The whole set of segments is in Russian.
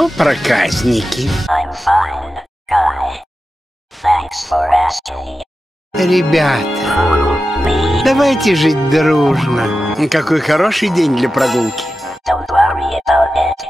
Ну, проказники. Ребята, давайте жить дружно. Какой хороший день для прогулки. It.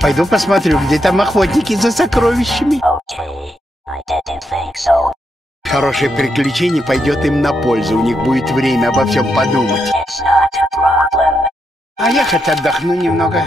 Пойду посмотрю, где там охотники за сокровищами. Okay. So. Хорошее приключение пойдет им на пользу. У них будет время обо всем подумать. It's not. А я хоть отдохну немного.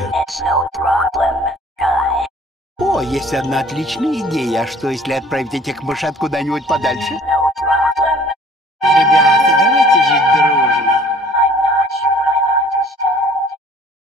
О, есть одна отличная идея. А что, если отправить этих мышат куда-нибудь подальше? No